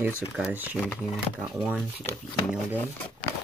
What's up guys, Jim here. Got one CW email day.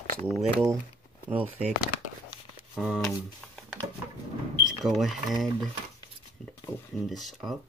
It's a little, little thick. Um, let's go ahead and open this up.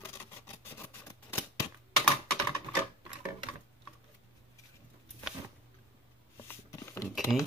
Okay.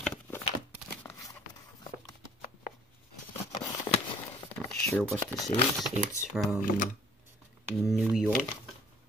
Not sure what this is. It's from New York.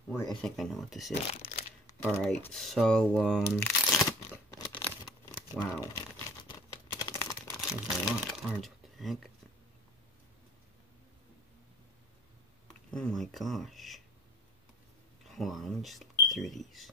Wait, I think I know what this is. Alright, so, um, wow. There's a lot of cards, what the heck? Oh my gosh. Hold on, let me just look through these.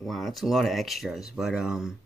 Wow, that's a lot of extras, but, um,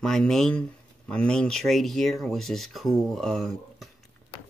my main, my main trade here was this cool, uh,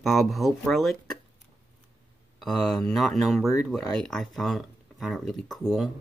Bob Hope relic um, not numbered, but I, I found found it really cool.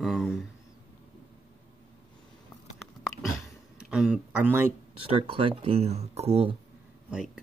Um, I'm I might start collecting uh, cool, like,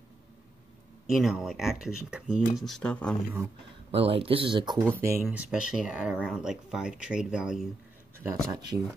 you know, like actors and comedians and stuff. I don't know, but like this is a cool thing, especially at around like five trade value. So that's actually,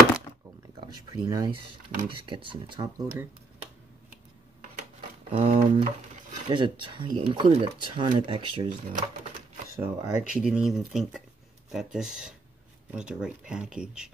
oh my gosh, pretty nice. Let me just get the top loader. Um. There's a ton, included a ton of extras though. So I actually didn't even think that this was the right package.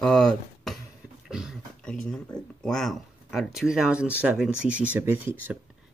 Uh, are these numbered? Wow. Out of 2007 CC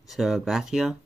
Sabathia.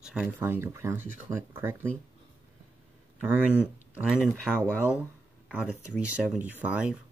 Sorry if I don't pronounce these correctly. Norman Landon Powell out of 375.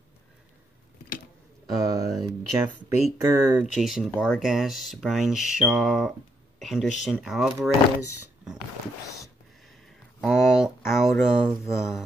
Uh, Jeff Baker, Jason Vargas, Brian Shaw, Henderson Alvarez. Oops. All out of uh,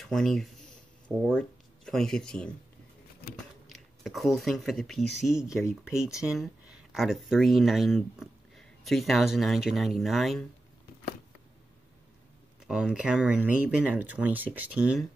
24, 2015. The cool thing for the PC, Gary Payton out of 3,999. um, Cameron Maybin out of 2016.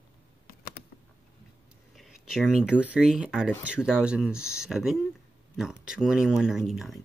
Jeremy Guthrie out of 2007? No, 21.99.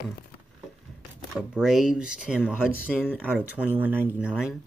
Huh. Braves, Tim Hudson out of 21.99.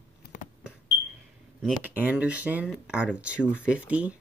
Nick Anderson out of 250.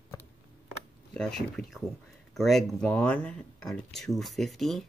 It's actually pretty cool. Greg Vaughn out of 250.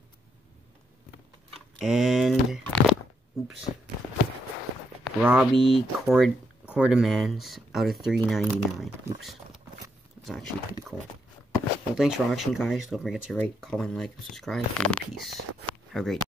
And oops. Robbie Cord Cordemans out of 399. Oops. It's actually pretty cool. Well, thanks for watching, guys. Don't forget to rate, comment, like, and subscribe, and peace. Have a great day.